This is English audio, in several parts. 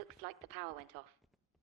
Looks like the power went off.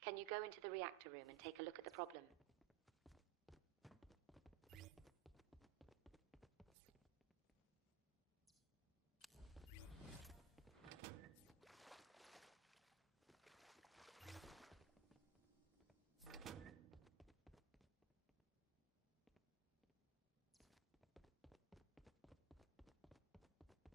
Can you go into the reactor room and take a look at the problem?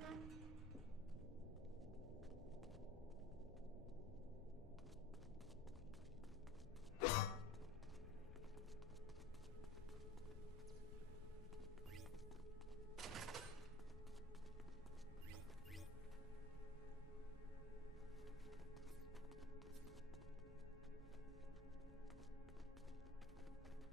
You.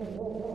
นี่